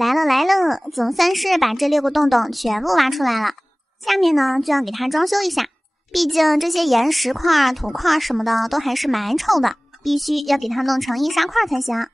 来了来了，总算是把这六个洞洞全部挖出来了。下面呢就要给它装修一下，毕竟这些岩石块、土块什么的都还是蛮丑的，必须要给它弄成硬沙块才行。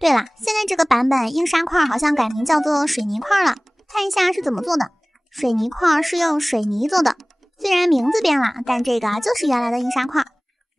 对了，现在这个版本硬沙块好像改名叫做水泥块了，看一下是怎么做的。水泥块是用水泥做的，虽然名字变了，但这个就是原来的硬沙块。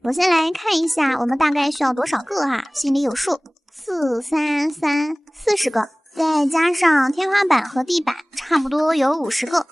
我先来看一下，我们大概需要多少个哈，心里有数，四三三四十个，再加上天花板和地板，差不多有五十个。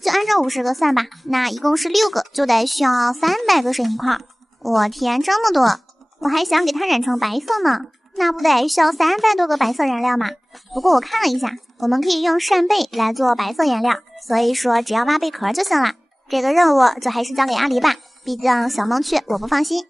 就按照五十个算吧，那一共是六个，就得需要三百个水泥块。我天，这么多！我还想给它染成白色呢，那不得需要三百多个白色染料吗？不过我看了一下，我们可以用扇贝来做白色颜料，所以说只要挖贝壳就行了。这个任务就还是交给阿狸吧，毕竟小梦去我不放心。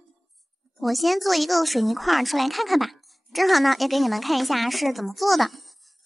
我先做一个水泥块出来看看吧，正好呢也给你们看一下是怎么做的。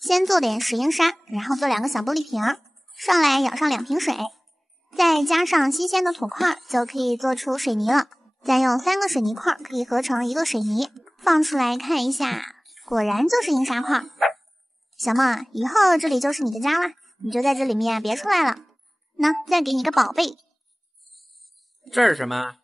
先做点石英砂，然后做两个小玻璃瓶。上来舀上两瓶水，再加上新鲜的土块，就可以做出水泥了。再用三个水泥块可以合成一个水泥，放出来看一下，果然就是银沙块。小梦，以后这里就是你的家了，你就在这里面别出来了。那再给你个宝贝，这是什么？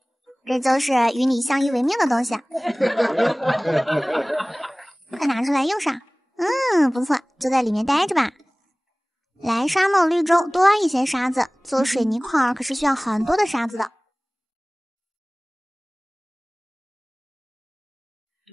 这就是与你相依为命的东西，快拿出来用上。嗯，不错，就在里面待着吧。来沙漠绿洲多挖一些沙子，做水泥块可是需要很多的沙子的。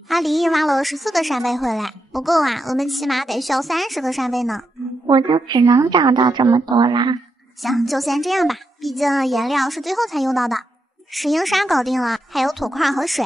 阿狸挖了十四个扇贝回来，不够啊，我们起码得需要三十个扇贝呢。我就只能找到这么多啦。行，就先这样吧，毕竟颜料是最后才用到的。石英砂搞定了，还有土块和水。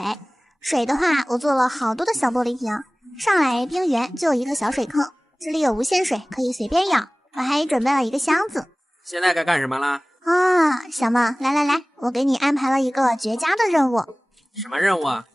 水的话，我做了好多的小玻璃瓶，上来冰原就有一个小水坑，这里有无限水，可以随便舀。我还准备了一个箱子，现在该干什么了？啊，小梦，来来来，我给你安排了一个绝佳的任务。什么任务啊？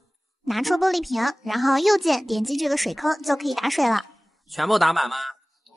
拿出玻璃瓶，然后右键点击这个水坑就可以打水了。全部打满吗？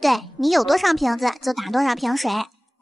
对你有多少瓶子就打多少瓶水，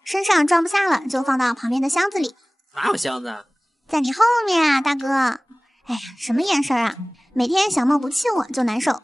身上装不下了就放到旁边的箱子里。哪有箱子？在你后面啊，大哥。哎呀，什么眼神啊？每天小梦不气我就难受。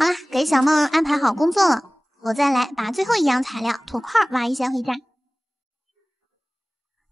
好了，给小梦安排好工作了。我再来把最后一样材料土块挖一些回家，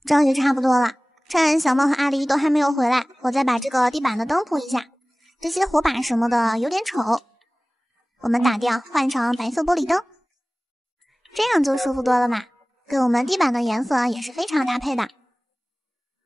终于差不多了。趁小梦和阿狸都还没有回来，我再把这个地板的灯铺一下。这些火把什么的有点丑，我们打掉，换成白色玻璃灯，这样就舒服多了嘛。跟我们地板的颜色也是非常搭配的。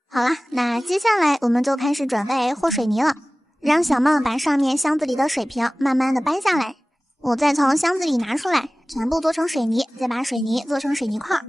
好了，那接下来我们就开始准备和水泥了。让小梦把上面箱子里的水瓶慢慢的搬下来。我再从箱子里拿出来，全部做成水泥，再把水泥做成水泥块，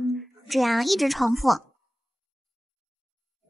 这样一直重复。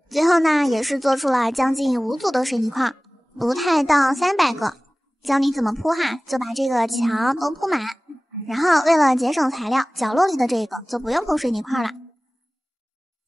最后呢，也是做出了将近五组的水泥块，不太到三百个。教你怎么铺哈，就把这个墙都铺满。然后为了节省材料，角落里的这个就不用铺水泥块了。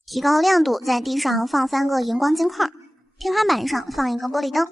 提高亮度，在地上放三个荧光晶块，天花板上放一个玻璃灯。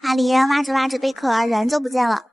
阿狸挖着挖着贝壳，人就不见了。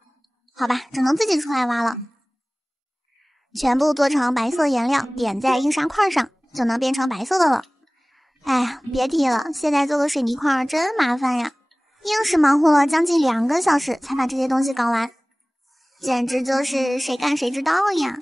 好吧，只能自己出来挖了。全部做成白色颜料，点在硬沙块上，就能变成白色的了。哎呀，别提了，现在做个水泥块真麻烦呀，硬是忙活了将近两个小时才把这些东西搞完，简直就是谁干谁知道呀。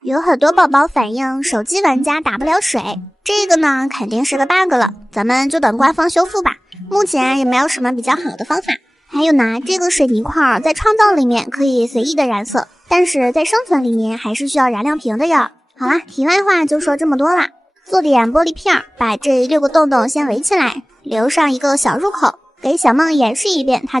有很多宝宝反映手机玩家打不了水，这个呢肯定是个 bug 了，咱们就等官方修复吧。目前也没有什么比较好的方法。还有呢，这个水泥块在创造里面可以随意的染色，但是在生存里面还是需要燃料瓶的哟。好啦，题外话就说这么多啦。做点玻璃片，把这六个洞洞先围起来，留上一个小入口，给小梦演示一遍，他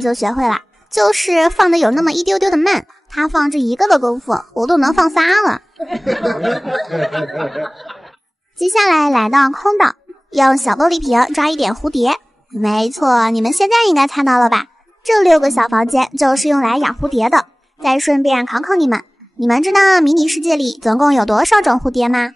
就学会了。就是放的有那么一丢丢的慢，他放这一个的功夫，我都能放仨了。接下来来到空岛，用小玻璃瓶抓一点蝴蝶。没错，你们现在应该猜到了吧？这六个小房间就是用来养蝴蝶的。再顺便考考你们，你们知道迷你世界里总共有多少种蝴蝶吗？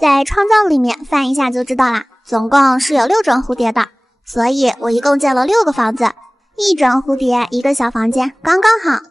在创造里面翻一下就知道啦，总共是有六种蝴蝶的。所以我一共建了六个房子，一种蝴蝶一个小房间，刚刚好。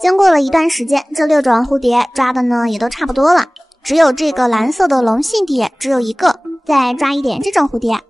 经过了一段时间，这六种蝴蝶抓的呢也都差不多了，只有这个蓝色的龙信蝶只有一个。再抓一点这种蝴蝶。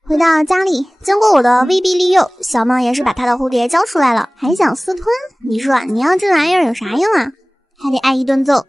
回到家里，经过我的威逼利诱，小梦也是把她的蝴蝶交出来了，还想私吞。你说你要这玩意儿有啥用啊？还得挨一顿揍。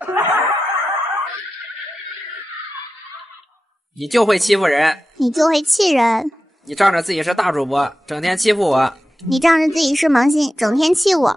你就会欺负人，你就会气人。你仗着自己是大主播，整天欺负我。你仗着自己是萌新，整天气我。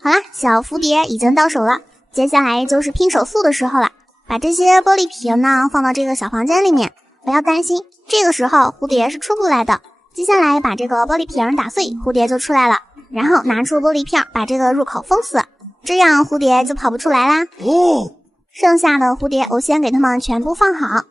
好啦，小蝴蝶已经到手了，接下来就是拼手速的时候了。把这些玻璃瓶呢放到这个小房间里面，不要担心，这个时候蝴蝶是出不来的。接下来把这个玻璃瓶打碎，蝴蝶就出来了。然后拿出玻璃片，把这个入口封死，这样蝴蝶就跑不出来啦。哦，剩下的蝴蝶我先给它们全部放好，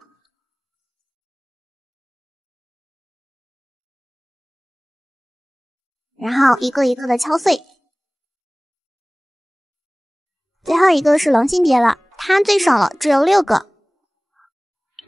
然后一个一个的敲碎。最后一个是龙心蝶了，它最少了，只有六个。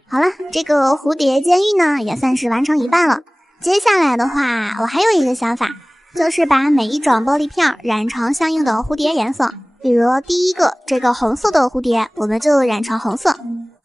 好了，这个蝴蝶监狱呢也算是完成一半了。接下来的话，我还有一个想法。就是把每一种玻璃片染成相应的蝴蝶颜色，比如第一个这个红色的蝴蝶，我们就染成红色。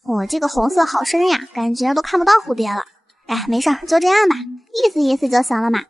我这个红色好深呀，感觉都看不到蝴蝶了。哎，没事儿，就这样吧，意思意思就行了嘛。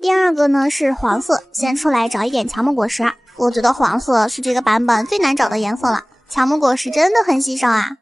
第二个呢是黄色，先出来找一点乔木果实。我觉得黄色是这个版本最难找的颜色了，乔木果实真的很稀少啊。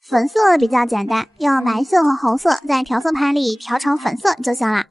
粉色比较简单，用白色和红色在调色盘里调成粉色就行了。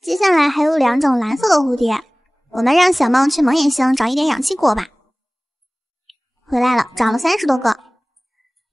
接下来还有两种蓝色的蝴蝶，我们让小梦去蒙眼星找一点氧气果吧。回来了，找了三十多个，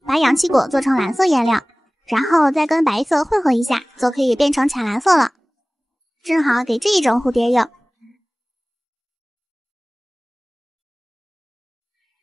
把氧气果做成蓝色颜料，然后再跟白色混合一下，就可以变成浅蓝色了，正好给这一种蝴蝶用。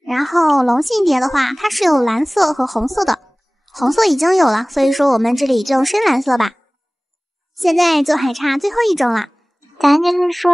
然后龙性蝶的话，它是有蓝色和红色的，红色已经有了，所以说我们这里就用深蓝色吧。现在就还差最后一种了，咱就是说，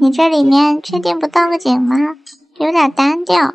你这里面确定不造个景吗？有点单调。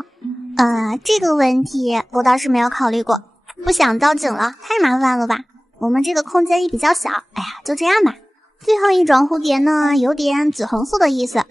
呃，这个问题我倒是没有考虑过，不想造景了，太麻烦了吧？我们这个空间也比较小，哎呀，就这样吧。最后一种蝴蝶呢，有点紫红色的意思，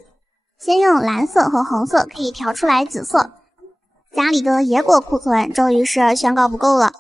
先用蓝色和红色可以调出来紫色。家里的野果库存终于是宣告不够了，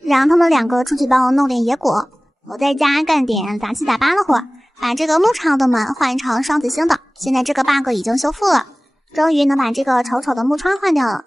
让他们两个出去帮我弄点野果，我在家干点杂七杂八的活，把这个牧场的门换成双子星的。现在这个 bug 已经修复了，终于能把这个丑丑的木窗换掉了。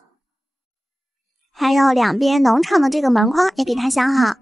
还有两边农场的这个门框也给它镶好。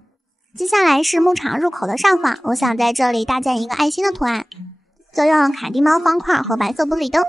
接下来是牧场入口的上方，我想在这里搭建一个爱心的图案，就用卡丁猫方块和白色玻璃灯。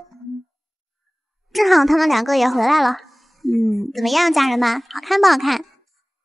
正好他们两个也回来了。嗯，怎么样，家人们，好看不好看？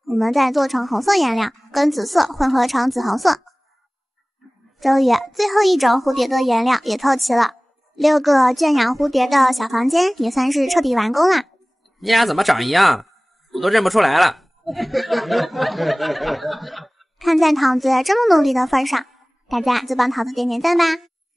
我们再做成红色颜料，跟紫色混合成紫红色。终于，最后一种蝴蝶的颜料也凑齐了，六个圈养蝴蝶的小房间也算是彻底完工了。你俩怎么长一样？我都认不出来了。看在桃子这么努力的份上，大家就帮桃子点点赞吧。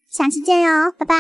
下期见哟，拜拜。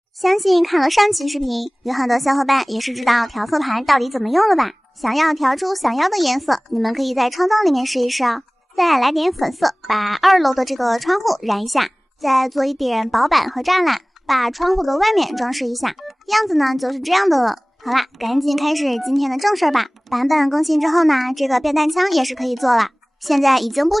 相信看了上期视频，有很多小伙伴也是知道调色盘到底怎么用了吧？想要调出想要的颜色，你们可以在创造里面试一试哦。再来点粉色，把二楼的这个窗户染一下，再做一点薄板和栅栏，把窗户的外面装饰一下，样子呢就是这样的了。好啦，赶紧开始今天的正事吧。版本更新之后呢，这个变弹枪也是可以做了，现在已经不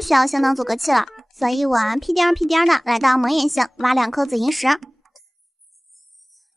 需要性能阻隔器了，所以我屁颠屁颠的来到蒙眼星挖两颗紫银石。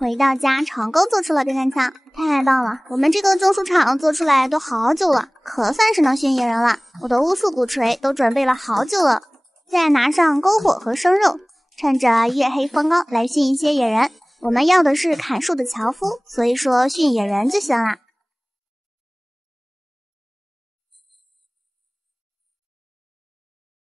回到家，成功做出了变身枪，太棒了！我们这个种树厂做出来都好久了，可算是能驯野人了。我的巫术鼓槌都准备了好久了，再拿上篝火和生肉，趁着月黑风高来驯一些野人。我们要的是砍树的樵夫，所以说驯野人就行了。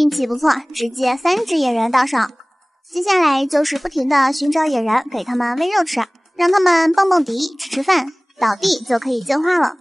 运气不错，直接三只野人到手。接下来就是不停的寻找野人，给他们喂肉吃，让他们蹦蹦迪，吃吃饭，倒地就可以进化了。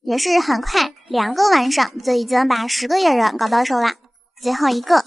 也是很快，两个晚上就已经把十个野人搞到手了。最后一个，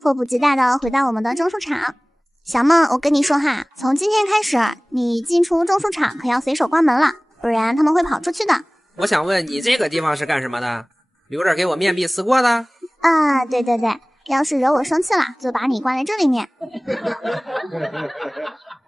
迫不及待的回到我们的种树场。小梦，我跟你说哈，从今天开始，你进出种树场可要随手关门了，不然他们会跑出去的。我想问你，这个地方是干什么的？留着给我面壁思过的？啊，对对对，要是惹我生气了，就把你关在这里面。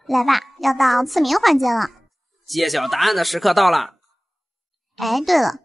来吧，要到赐名环节了，揭晓答案的时刻到了。哎，对了，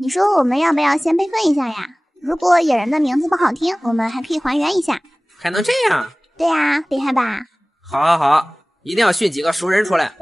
你说我们要不要先备份一下呀？如果野人的名字不好听，我们还可以还原一下。还能这样？对呀，厉害吧？好，好，好，一定要训几个熟人出来。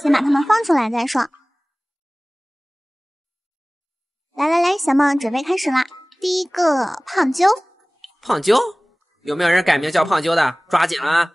先把他们放出来再说。来来来，小梦，准备开始啦！第一个胖啾，胖啾，有没有人改名叫胖啾的？抓紧了。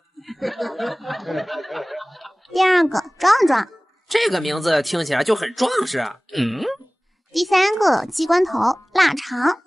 第二个壮壮，这个名字听起来就很壮实。嗯。第三个鸡冠头，腊肠。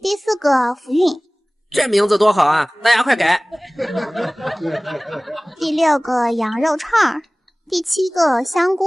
第四个福运。这名字多好啊！大家快改。第六个羊肉串，第七个香菇。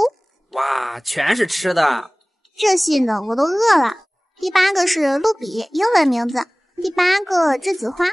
哇，全是吃的。这些的我都饿了。第八个是露比，英文名字。第八个栀子花，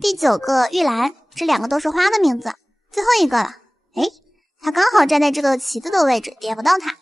第九个玉兰，这两个都是花的名字。最后一个了，哎，它刚好站在这个旗子的位置，点不到它。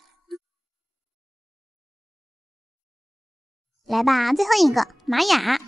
来吧，最后一个玛雅。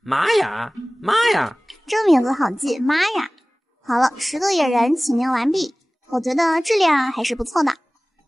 玛雅，玛雅，这名字好记，玛雅！好了，十个野人起名完毕，我觉得质量还是不错的。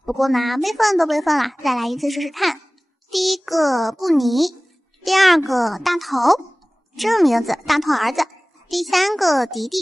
不过呢，备份都备份了，再来一次试试看。第一个布尼，第二个大头，这名字大头儿子。第三个迪迪，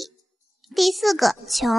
第四个穷。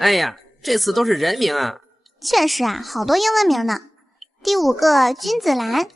哎呀，这次都是人名啊！确实啊，好多英文名呢。第五个君子兰，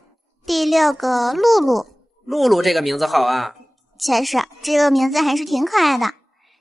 第六个露露。露露这个名字好啊，确实，这个名字还是挺可爱的。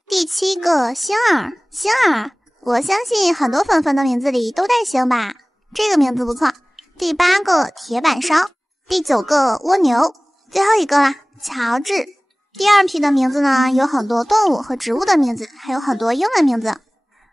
第七个星儿，星儿，我相信很多粉粉的名字里都带星吧，这个名字不错。第八个铁板烧，第九个蜗牛，最后一个啦，乔治。第二批的名字呢，有很多动物和植物的名字，还有很多英文名字。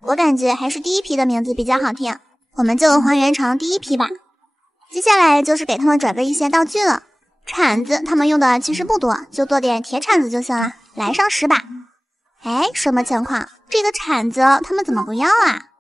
我感觉还是第一批的名字比较好听，我们就还原成第一批吧。接下来就是给他们准备一些道具了。铲子他们用的其实不多，就做点铁铲子就行了。来上十把。哎，什么情况？这个铲子他们怎么不要啊？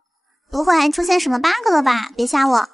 不会出现什么 bug 了吧？别吓我。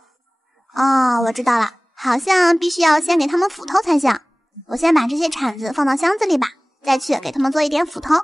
哦，我知道了，好像必须要先给他们斧头才行。我先把这些铲子放到箱子里吧，再去给他们做一点斧头。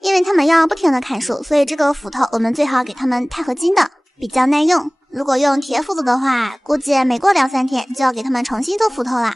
因为他们要不停的砍树，所以这个斧头我们最好给他们钛合金的，比较耐用。如果用铁斧子的话，估计没过两三天就要给他们重新做斧头了。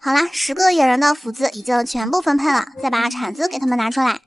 好啦，十个野人的斧子已经全部分配了，再把铲子给他们拿出来。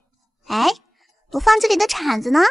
哎，我放这里的铲子呢？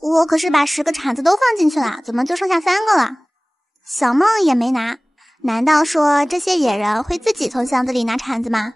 我可是把十个铲子都放进去了，怎么就剩下三个了？小梦也没拿，难道说这些野人会自己从箱子里拿铲子吗？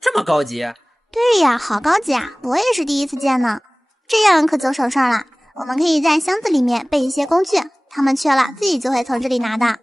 这么高级？对呀，好高级啊！我也是第一次见呢。这样可就省事儿了，我们可以在箱子里面备一些工具，他们缺了自己就会从这里拿的。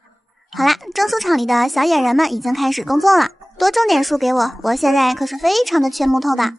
好啦，蒸书厂里的小野人们已经开始工作了，多种点树给我，我现在可是非常的缺木头的，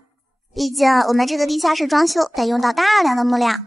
毕竟我们这个地下室装修得用到大量的木料。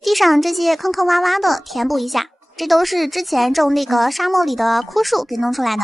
地上这些坑坑洼洼的填补一下，这都是之前种那个沙漠里的枯树给弄出来的。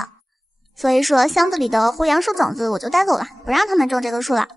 所以说箱子里的胡杨树种子我就带走了，不让他们种这个树了。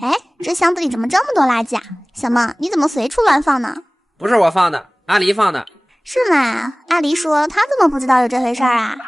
哎，这箱子里怎么这么多垃圾啊？小梦，你怎么随处乱放呢？不是我放的，阿狸放的。是吗？阿狸说他怎么不知道有这回事儿啊？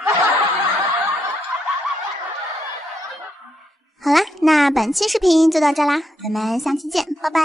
好啦，那本期视频就到这啦，咱们下期见，拜拜！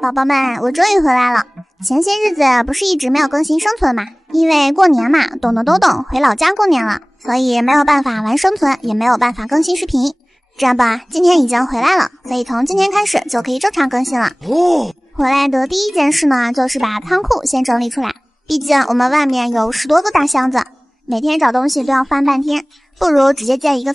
宝宝们，我终于回来了。前些日子不是一直没有更新生存嘛？因为过年嘛，懂的都懂，回老家过年了，所以没有办法玩生存，也没有办法更新视频。这样吧，今天已经回来了，所以从今天开始就可以正常更新了。哦，回来的第一件事呢，就是把仓库先整理出来。毕竟我们外面有十多个大箱子，每天找东西都要翻半天，不如直接建一个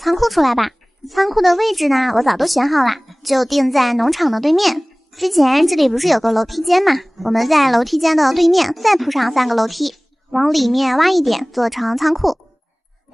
仓库出来吧。仓库的位置呢，我早都选好了，就定在农场的对面。之前这里不是有个楼梯间嘛？我们在楼梯间的对面再铺上三个楼梯，往里面挖一点，做成仓库。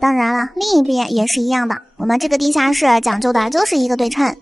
当然了，另一边也是一样的。我们这个地下室讲究的就是一个对称。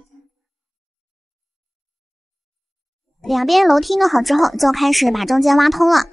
两边楼梯弄好之后，就开始把中间挖通了。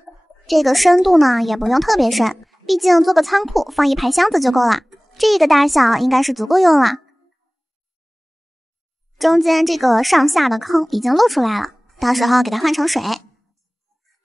这个深度呢，也不用特别深，毕竟做个仓库，放一排箱子就够了。这个大小应该是足够用了。中间这个上下的坑已经露出来了，到时候给它换成水。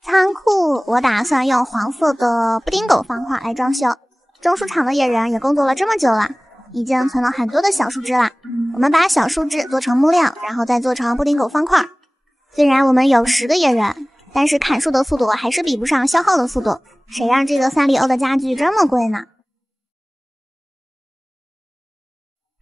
仓库我打算用黄色的布丁狗方块来装修。种树场的野人也工作了这么久了，已经存了很多的小树枝了。我们把小树枝做成木料，然后再做成布丁狗方块。虽然我们有十个野人，但是砍树的速度还是比不上消耗的速度。谁让这个三丽鸥的家具这么贵呢？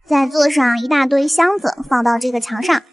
再做上一大堆箱子，放到这个墙上。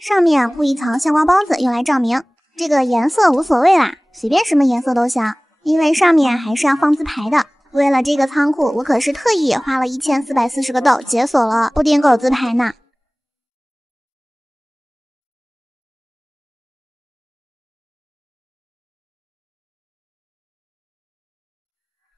上面铺一层香瓜包子，用来照明。这个颜色无所谓啦，随便什么颜色都行。因为上面还是要放字牌的。为了这个仓库，我可是特意花了一千四百四十个豆解锁了布丁狗字牌呢。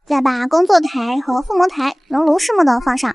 再把工作台和附魔台、熔炉什么的放上。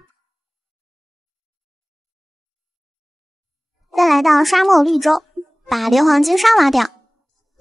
再来到沙漠绿洲，把硫磺金沙挖掉。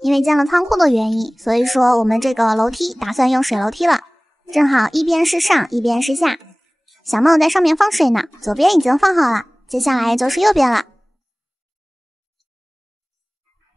因为建了仓库的原因，所以说我们这个楼梯打算用水楼梯了。正好一边是上，一边是下。小梦在上面放水呢，左边已经放好了，接下来就是右边了。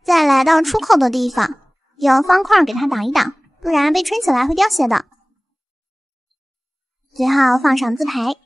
再来到出口的地方，用方块给它挡一挡，不然被撑起来会掉血的。最后放上字牌。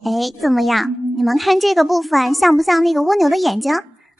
哎，怎么样？你们看这个部分像不像那个蜗牛的眼睛？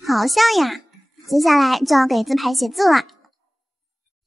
好像呀。接下来就要给字牌写字了。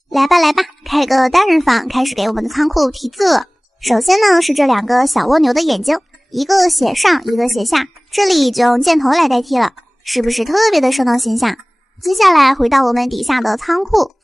来吧，来吧，开个单人房，开始给我们的仓库题字。首先呢是这两个小蜗牛的眼睛，一个写上，一个写下，这里就用箭头来代替了，是不是特别的生动形象？接下来回到我们底下的仓库，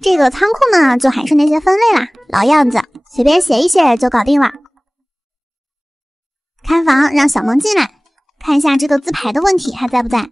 这个仓库呢就还是那些分类啦，老样子，随便写一写就搞定了。看房，让小梦进来，看一下这个字牌的问题还在不在？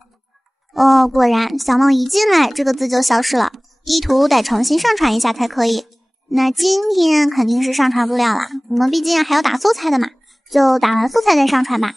哦，果然，小梦一进来，这个字就消失了。地图得重新上传一下才可以。那今天肯定是上传不了了，我们毕竟还要打素材的嘛，就打完素材再上传吧。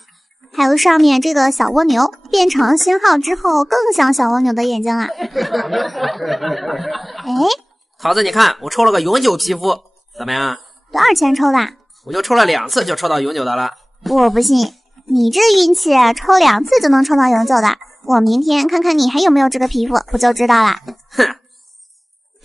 还有上面这个小蜗牛变成星号之后，更像小蜗牛的眼睛了。哎，桃子，你看我抽了个永久皮肤，怎么样？多少钱抽的？我就抽了两次就抽到永久的了。我不信，你这运气抽两次就能抽到永久的，我明天看看你还有没有这个皮肤，不就知道了。哼，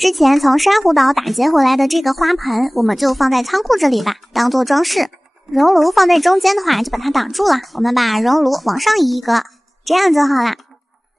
之前从珊瑚岛打劫回来的这个花盆，我们就放在仓库这里吧，当做装饰。熔炉放在中间的话，就把它挡住了。我们把熔炉往上移一格，这样就好了。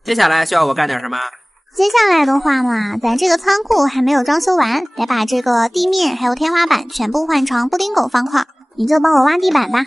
接下来需要我干点什么？接下来的话嘛，咱这个仓库还没有装修完，得把这个地面还有天花板全部换成布丁狗方块，你就帮我挖地板吧。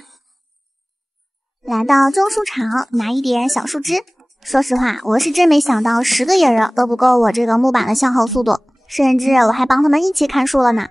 来到种树场，拿一点小树枝。说实话，我是真没想到十个野人都不够我这个木板的消耗速度，甚至我还帮他们一起砍树了呢。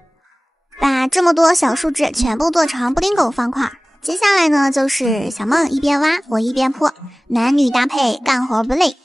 把这么多小树枝全部做成布丁狗方块。接下来呢，就是小梦一边挖，我一边铺，男女搭配，干活不累。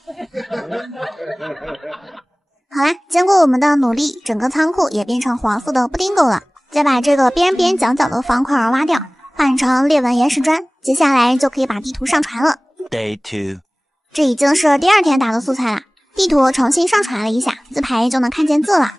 好啦，经过我们的努力，整个仓库也变成黄色的布丁狗了。再把这个边边角角的方块挖掉。换成裂纹岩石砖，接下来就可以把地图上传了。Day two，这已经是第二天打的素材了。地图重新上传了一下，自拍就能看见字了。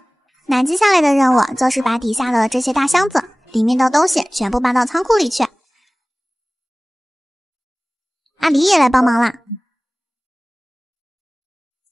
那接下来的任务就是把底下的这些大箱子里面的东西全部搬到仓库里去。阿狸也来帮忙了。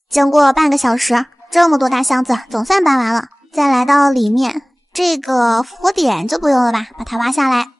经过半个小时，这么多大箱子总算搬完了。再来到里面，这个复活点就不用了吧，把它挖下来。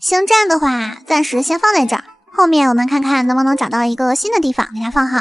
星战的话，暂时先放在这儿。后面我们看看能不能找到一个新的地方给它放好。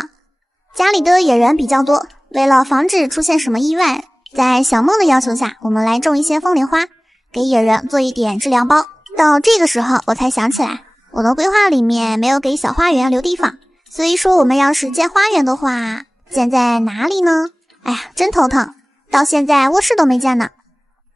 家里的野人比较多，为了防止出现什么意外，在小梦的要求下，我们来种一些风铃花，给野人做一点治疗包。到这个时候，我才想起来，我的规划里面没有给小花园留地方。所以说，我们要是建花园的话，建在哪里呢？哎呀，真头疼，到现在卧室都没建呢，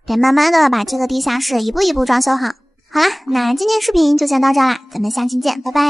得慢慢的把这个地下室一步一步装修好。好啦，那今天视频就先到这啦，咱们下期见，拜拜。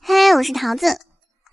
嗨，我是桃子，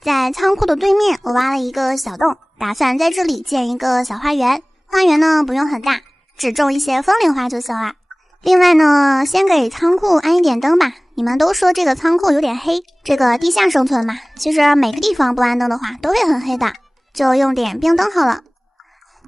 在仓库的对面，我挖了一个小洞，打算在这里建一个小花园。花园呢不用很大，只种一些风铃花就行了。另外呢，先给仓库安一点灯吧。你们都说这个仓库有点黑，这个地下生存嘛，其实每个地方不安灯的话都会很黑的，就用点冰灯好了。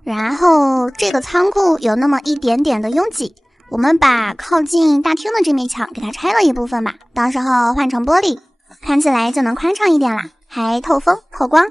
然后这个仓库有那么一点点的拥挤，我们把靠近大厅的这面墙给它拆了一部分吧，到时候换成玻璃，看起来就能宽敞一点啦，还透风透光。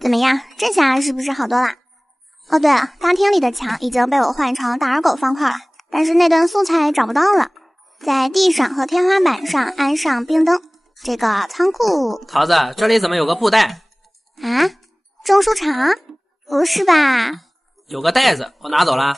怎么样，这下是不是好多了？哦，对了，大厅里的墙已经被我换成大耳狗方块了，但是那段素材找不到了。在地上和天花板上安上冰灯。这个仓库，桃子，这里怎么有个布袋？啊，种树场？不是吧？有个袋子，我拿走了。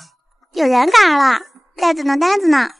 有人嘎了，袋子呢？袋子呢？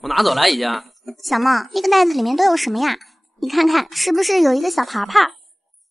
我拿走了，已经。小梦，那个袋子里面都有什么呀？你看看，是不是有一个小桃桃？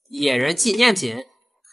野人纪念品。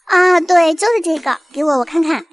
啊，对，就是这个，给我，我看看。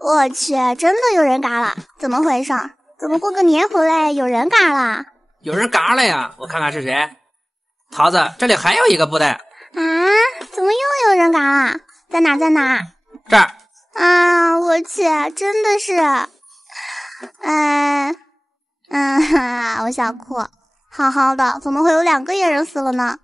我去，真的有人嘎了，怎么回事？怎么过个年回来有人嘎了？有人嘎了呀，我看看是谁。桃子，这里还有一个布袋。啊，怎么又有人嘎了？在哪？在哪？这儿。啊，我去，真的是，嗯 嗯，我想哭。好好的，怎么会有两个野人死了呢？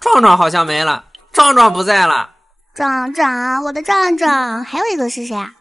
壮壮好像没了，壮壮不在了。壮壮，我的壮壮，还有一个是谁啊？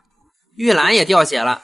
玉兰也掉血了，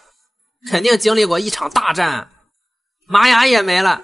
肯定经历过一场大战。玛雅也没了，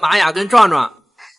玛雅跟壮壮。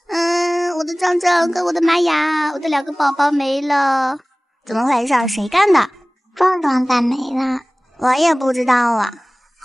嗯，我的壮壮跟我的玛雅，我的两个宝宝没了，怎么回事？谁干的？壮壮咋没了？我也不知道啊，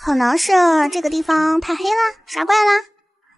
可能是这个地方太黑了，刷怪了。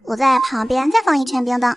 我在旁边再放一圈冰灯。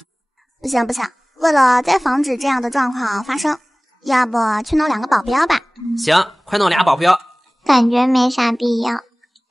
不行不行。为了再防止这样的状况发生，要不去弄两个保镖吧？行，快弄俩保镖。感觉没啥必要，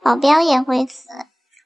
保镖也会死。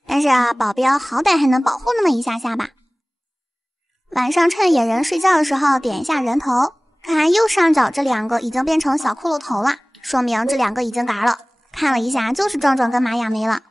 但是啊，保镖好歹还能保护那么一下下吧。晚上趁野人睡觉的时候点一下人头，看右上角这两个已经变成小骷髅头了，说明这两个已经嘎了。看了一下，就是壮壮跟玛雅没了，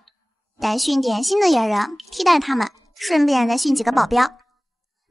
得训点新的野人替代他们，顺便再训几个保镖。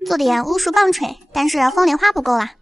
做点巫术棒槌，但是风铃花不够啦。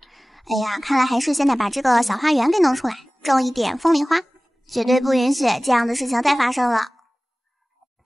哎呀，看来还是先得把这个小花园给弄出来，种一点风铃花，绝对不允许这样的事情再发生了。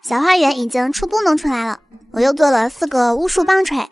小花园已经初步弄出来了，我又做了四个巫术棒槌。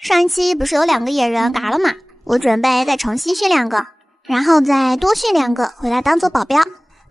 上一期不是有两个野人嘎了吗？我准备再重新训两个，然后再多训两个回来当做保镖。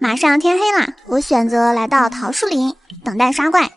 马上天黑了，我选择来到桃树林等待杀怪。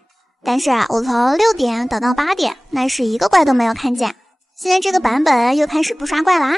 但是，我从六点等到八点，那是一个怪都没有看见。现在这个版本又开始不刷怪了啊！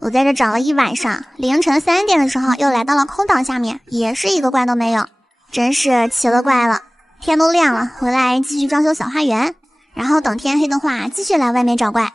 我在这找了一晚上，凌晨三点的时候又来到了空岛下面，也是一个怪都没有，真是奇了怪了。天都亮了，回来继续装修小花园，然后等天黑的话继续来外面找怪。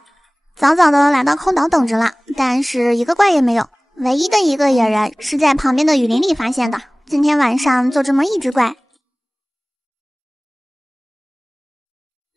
早早的来到空岛等着了，但是一个怪也没有。唯一的一个野人是在旁边的雨林里发现的。今天晚上就这么一只怪。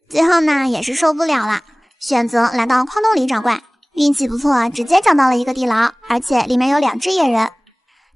最后呢，也是受不了了，选择来到矿洞里找怪。运气不错，直接找到了一个地牢，而且里面有两只野人，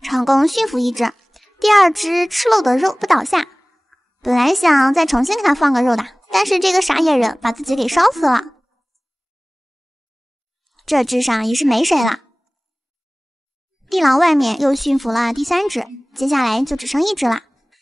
成功驯服一只。第二只吃了我的肉不倒下，本来想再重新给他放个肉的，但是这个傻野人把自己给烧死了。这智商也是没谁了。地牢外面又驯服了第三只，接下来就只剩一只了。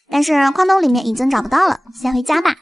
但是矿洞里面已经找不到了，先回家吧。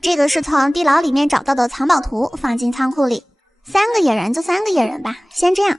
这个是从地牢里面找到的藏宝图，放进仓库里。三个野人就三个野人吧，先这样。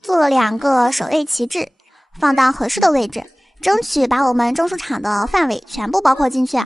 做了两个守卫旗帜，放到合适的位置，争取把我们种树场的范围全部包括进去。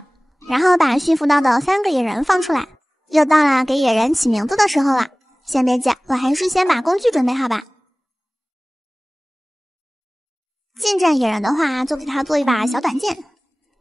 然后把驯服到的三个野人放出来。又到了给野人起名字的时候了，先别急，我还是先把工具准备好吧。近战野人的话，就给他做一把小短剑。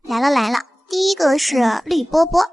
来了来了，第一个是绿波波。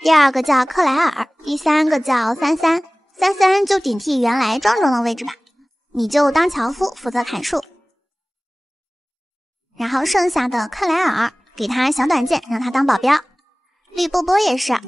第二个叫克莱尔，第三个叫三三，三三就顶替原来壮壮的位置吧，你就当樵夫负责砍树，然后剩下的克莱尔给他小短剑，让他当保镖。绿波波也是，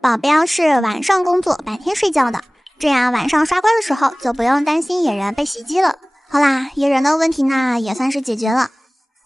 保镖是晚上工作，白天睡觉的，这样晚上刷怪的时候就不用担心野人被袭击了。好啦，野人的问题呢也算是解决了。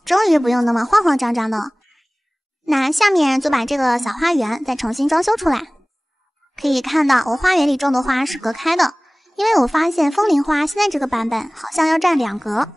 终于不用那么慌慌张张的了。那下面就把这个小花园再重新装修出来。可以看到，我花园里种的花是隔开的，因为我发现风铃花现在这个版本好像要占两格，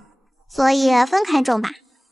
所以分开种吧，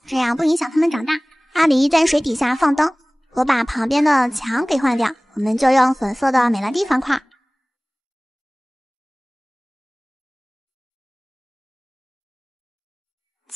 这样不影响它们长大。阿狸在水底下放灯，我把旁边的墙给换掉，我们就用粉色的美乐蒂方块。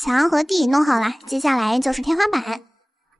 墙和地弄好了，接下来就是天花板，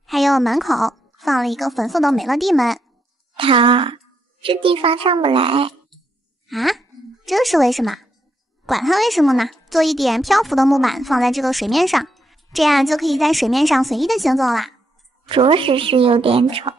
还有门口放了一个粉色的美乐蒂门。好，这地方上不来啊？这是为什么？管它为什么呢？做一点漂浮的木板放在这个水面上，这样就可以在水面上随意的行走了。着实是有点丑，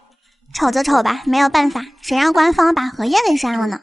丑就丑吧，没有办法，谁让官方把荷叶给删了呢？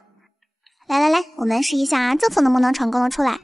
来来来，我们试一下这次能不能成功的出来。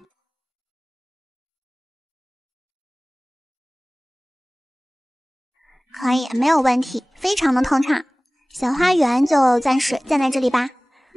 可以，没有问题，非常的通畅。小花园就暂时建在这里吧。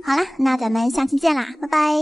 好了，那咱们下期见啦，拜拜。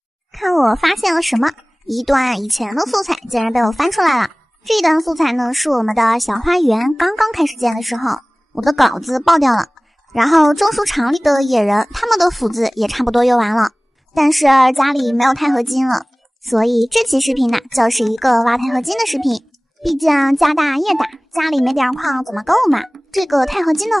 看我发现了什么？一段以前的素材竟然被我翻出来了。这段素材呢，是我们的小花园刚刚开始建的时候，我的稿子爆掉了。然后种树场里的野人，他们的斧子也差不多用完了，但是家里没有钛合金了，所以这期视频呢，就是一个挖钛合金的视频。毕竟家大业大，家里没点矿怎么够嘛？这个钛合金的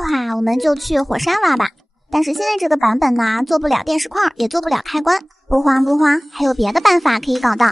话，我们就去火山挖吧。但是现在这个版本呢，做不了电石块，也做不了开关。不慌不慌，还有别的办法可以搞到。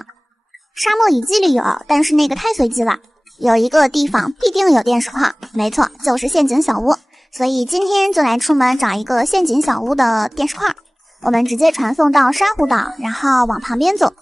沙漠遗迹里有，但是那个太随机了。有一个地方必定有电石块，没错，就是陷阱小屋。所以今天就来出门找一个陷阱小屋的电石块。我们直接传送到珊瑚岛，然后往旁边走。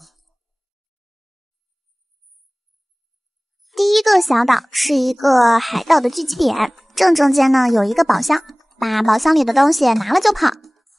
第一个小岛是一个海盗的聚集点，正中间呢有一个宝箱，把宝箱里的东西拿了就跑。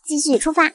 继续出发。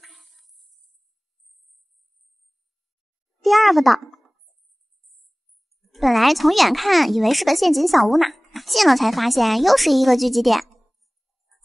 第二个岛，本来从远看以为是个陷阱小屋呢，近了才发现又是一个聚集点。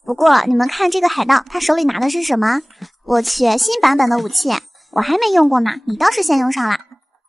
不过你们看这个海盗，他手里拿的是什么？我去，新版本的武器，我还没用过呢，你倒是先用上了。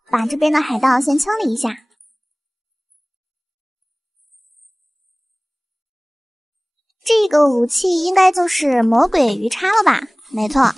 把这边的海盗先清理一下。这个武器应该就是魔鬼鱼叉了吧？没错，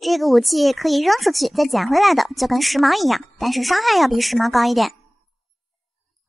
这个武器可以扔出去再捡回来的，就跟时髦一样，但是伤害要比时髦高一点。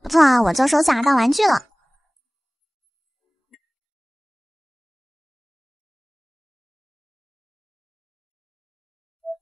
不错啊，我就收下当玩具了。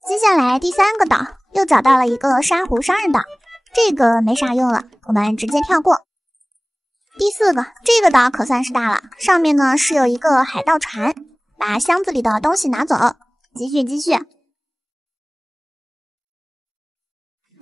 接下来第三个岛又找到了一个珊瑚商人岛，这个没啥用了，我们直接跳过。第四个，这个岛可算是大了，上面呢是有一个海盗船，把箱子里的东西拿走，继续继续。哎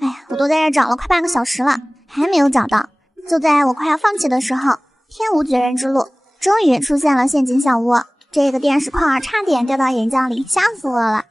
呀，我都在这找了快半个小时了，还没有找到。就在我快要放弃的时候，天无绝人之路，终于出现了陷阱小屋。这个电石块差点掉到岩浆里，吓死我了。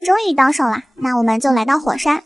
终于到手了，那我们就来到火山，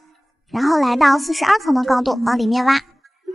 然后来到四十二层的高度，往里面挖。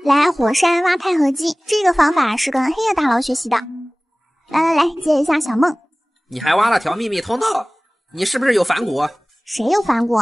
来火山挖钛合金，这个方法是跟黑夜大佬学习的。来来来，接一下小梦。你还挖了条秘密通道，你是不是有反骨？谁有反骨？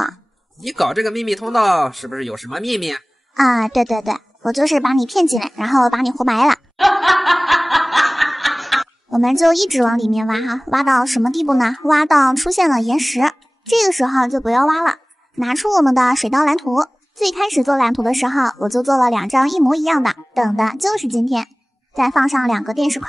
你搞这个秘密通道是不是有什么秘密？啊，对对对，我就是把你骗进来，然后把你活埋了。我们就一直往里面挖哈，挖到什么地步呢？挖到出现了岩石，这个时候就不要挖了，拿出我们的水刀蓝图。最开始做蓝图的时候，我就做了两张一模一样的，等的就是今天。再放上两个电视块。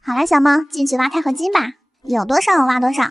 好了，小猫进去挖钛合金吧，有多少挖多少。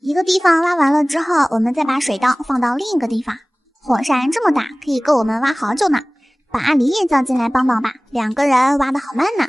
一个地方挖完了之后，我们再把水稻放到另一个地方。火山这么大，可以够我们挖好久呢。把阿狸也叫进来帮忙吧，两个人挖的好慢呢。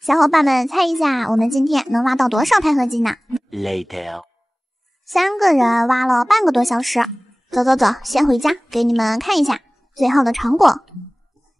小伙伴们猜一下，我们今天能挖到多少钛合金呢？Later，三个人挖了半个多小时。走走走，先回家，给你们看一下最后的成果。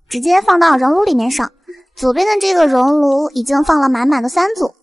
直接放到熔炉里面烧。左边的这个熔炉已经放了满满的三组，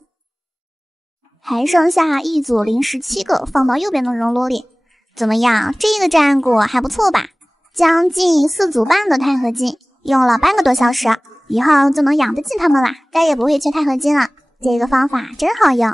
还剩下一组零十七个，放到右边的熔炉里。怎么样？这个战果还不错吧？将近四组半的钛合金，用了半个多小时，以后就能养得起它们啦，再也不会缺钛合金了。这个方法真好用。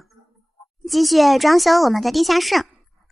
继续装修我们的地下室。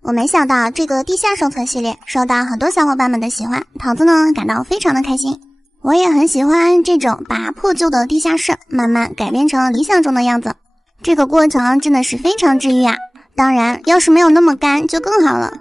我没想到这个地下生存系列受到很多小伙伴们的喜欢，桃子呢感到非常的开心。我也很喜欢这种把破旧的地下室慢慢改变成理想中的样子，这个过程真的是非常治愈啊！当然，要是没有那么干就更好了。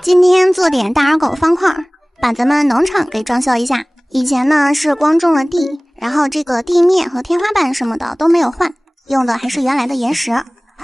今天做点大耳狗方块，把咱们农场给装修一下。以前呢是光种了地，然后这个地面和天花板什么的都没有换，用的还是原来的岩石。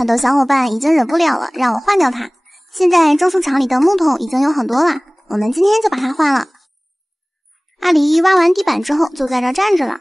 很多小伙伴已经忍不了了，让我换掉它。现在种树场里的木头已经有很多了，我们今天就把它换了。阿狸挖完地板之后就在这站着了，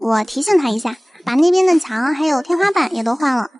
我提醒他一下，把那边的墙还有天花板也都换了。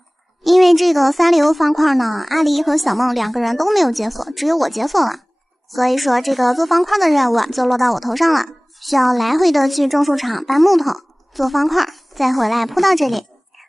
因为这个三流方块呢，阿狸和小梦两个人都没有解锁，只有我解锁了，所以说这个做方块的任务就落到我头上了，需要来回的去种树场搬木头做方块，再回来铺到这里。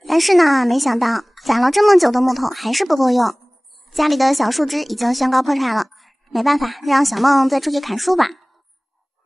但是呢，没想到攒了这么久的木头还是不够用，家里的小树枝已经宣告破产了，没办法，让小梦再出去砍树吧。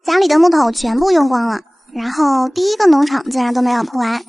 家里的木头全部用光了，然后第一个农场竟然都没有铺完。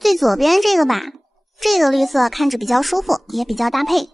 最左边这个吧，这个绿色看着比较舒服，也比较搭配。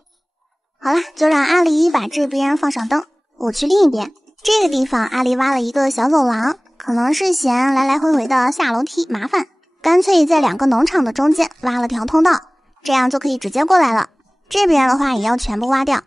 好了，就让阿狸把这边放上灯，我去另一边。这个地方阿狸挖了一个小走廊，可能是嫌来来回回的下楼梯麻烦，干脆在两个农场的中间挖了条通道，这样就可以直接过来了。这边的话也要全部挖掉。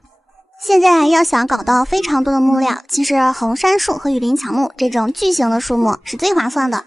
现在要想搞到非常多的木料，其实红杉树和雨林乔木这种巨型的树木是最划算的。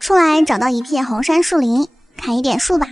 出来找到一片红杉树林。砍一点树吧，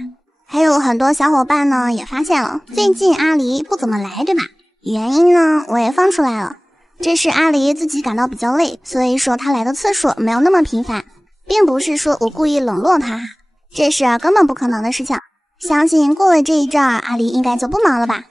还有很多小伙伴呢也发现了，最近阿狸不怎么来，对吧？原因呢我也放出来了，这是阿狸自己感到比较累，所以说他来的次数没有那么频繁，并不是说我故意冷落他，这是根本不可能的事情。相信过了这一阵，阿狸应该就不忙了吧？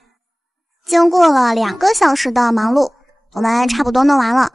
经过了两个小时的忙碌，我们差不多弄完了。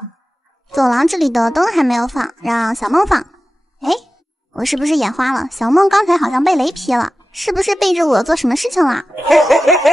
走廊这里的灯还没有放，让小梦放。哎。我是不是眼花了？小梦刚才好像被雷劈了，是不是背着我做什么事情了？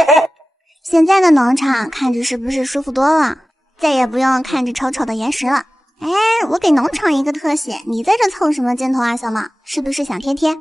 现在的农场看着是不是舒服多了？再也不用看着丑丑的岩石了。哎，我给农场一个特写，你在这凑什么镜头啊？小梦是不是想贴贴？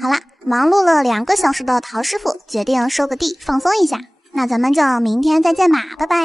好了，忙碌了两个小时的陶师傅决定收个地，放松一下。那咱们就明天再见吧，拜拜。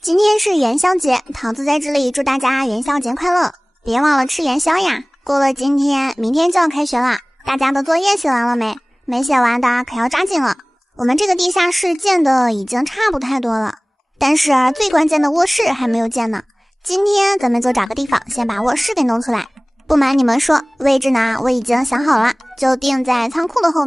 今天是元宵节，桃子在这里祝大家元宵节快乐，别忘了吃元宵呀。过了今天，明天就要开学了，大家的作业写完了没？没写完的可要抓紧了。我们这个地下室建的已经差不太多了，但是最关键的卧室还没有建呢。今天咱们就找个地方，先把卧室给弄出来。不瞒你们说，位置呢我已经想好了，就定在仓库的后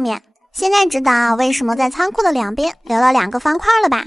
面。现在知道为什么在仓库的两边留了两个方块了吧？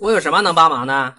我有什么能帮忙的？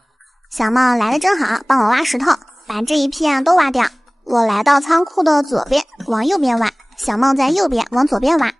小梦来的正好，帮我挖石头，把这一片都挖掉。我来到仓库的左边，往右边挖。小梦在右边，往左边挖。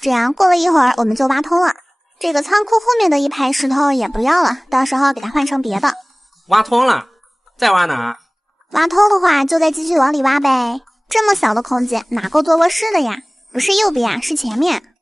这样过了一会儿，我们就挖通了。这个仓库后面的一排石头也不要了，到时候给它换成别的。挖通了，再挖哪儿？挖通的话，就再继续往里挖呗。这么小的空间，哪够做卧室的呀？不是右边啊，是前面。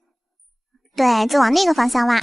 对，就往那个方向挖。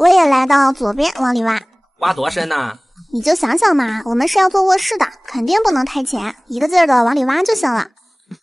我也来到左边，往里挖。挖多深呢？你就想想嘛，我们是要做卧室的，肯定不能太浅，一个劲儿的往里挖就行了。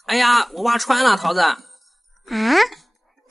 哎呀，我挖穿了，桃子。啊？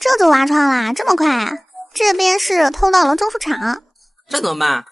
这就挖穿了？这么快？这边是通到了种树场，这怎么办？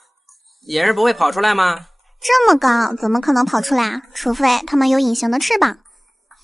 野人不会跑出来吗？这么高，怎么可能跑出来？除非他们有隐形的翅膀。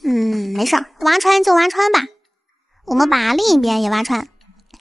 嗯，没事儿，挖穿就挖穿吧。我们把另一边也挖穿。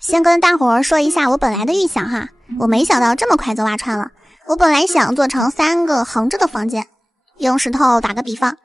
先跟大伙儿说一下我本来的预想哈，我没想到这么快就挖穿了。我本来想做成三个横着的房间，用石头打个比方。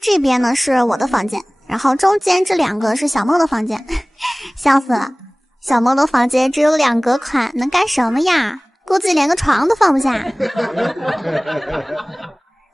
这边呢是我的房间。然后中间这两个是小梦的房间，笑死了！小梦的房间只有两格宽，能干什么呀？估计连个床都放不下。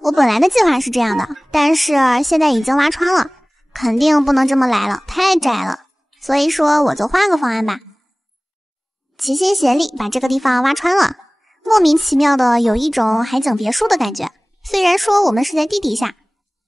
我本来的计划是这样的，但是现在已经挖穿了，肯定不能这么来了，太窄了。所以说我就换个方案吧，齐心协力把这个地方挖穿了，莫名其妙的有一种海景别墅的感觉。虽然说我们是在地底下。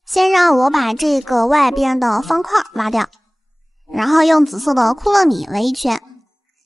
先让我把这个外边的方块挖掉，然后用紫色的库乐米围一圈。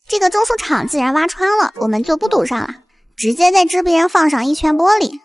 这个种树场既然挖穿了，我们就不堵上了，直接在这边放上一圈玻璃。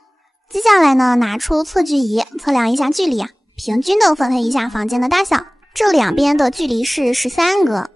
接下来呢，拿出测距仪测量一下距离啊，平均的分配一下房间的大小。这两边的距离是十三格。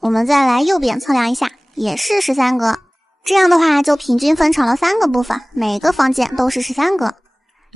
我们再来右边测量一下，也是十三格。这样的话就平均分成了三个部分，每个房间都是十三格。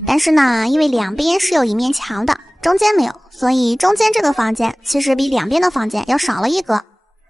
但是呢，因为两边是有一面墙的，中间没有，所以中间这个房间其实比两边的房间要少了一格。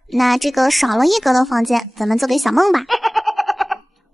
那这个少了一格的房间，咱们就给小梦吧。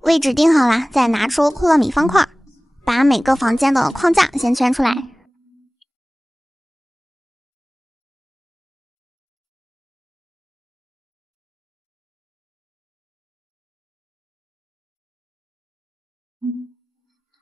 位置定好了，再拿出库洛米方块，把每个房间的框架先圈出来。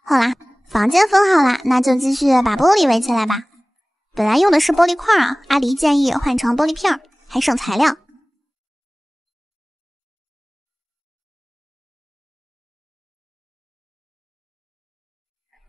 好啦，房间分好了，那就继续把玻璃围起来吧。本来用的是玻璃块啊，阿狸建议换成玻璃片，还省材料。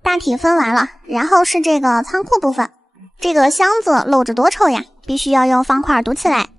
大体分完了，然后是这个仓库部分，这个箱子露着多臭呀，必须要用方块堵起来。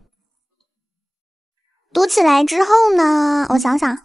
堵起来之后呢，我想想，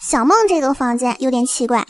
小梦这个房间有点奇怪。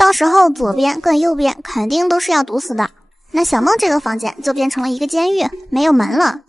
到时候左边跟右边肯定都是要堵死的，那小梦这个房间就变成了一个监狱，没有门了。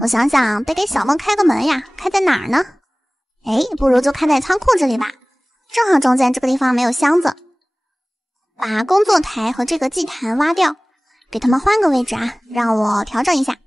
我想想，得给小梦开个门呀，开在哪儿呢？哎，不如就开在仓库这里吧，正好中间这个地方没有箱子。把工作台和这个祭坛挖掉，给他们换个位置啊，让我调整一下。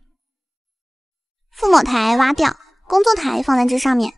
附魔台挖掉，工作台放在这上面，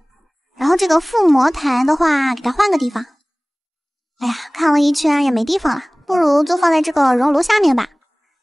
然后这个附魔台的话，给它换个地方。哎呀，看了一圈也没地方了，不如就放在这个熔炉下面吧。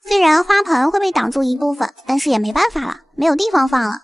虽然花盆会被挡住一部分，但是也没办法了，没有地方放了。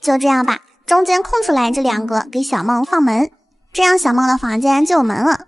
就这样吧，中间空出来这两个给小梦放门，这样小梦的房间就有门了。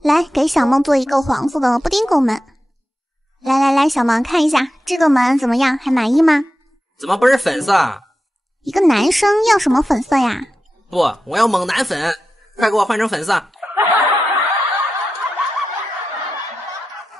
来，给小梦做一个黄色的布丁狗门。来来来，小梦看一下这个门怎么样，还满意吗？怎么不是粉色？一个男生要什么粉色呀？不，我要猛男粉，快给我换成粉色。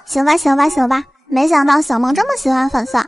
行吧，行吧，行吧！没想到小梦这么喜欢粉色，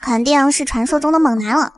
肯定是传说中的猛男了。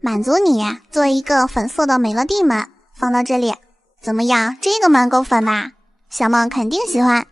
满足你呀，做一个粉色的美乐蒂门，放到这里，怎么样？这个门够粉吧？小梦肯定喜欢。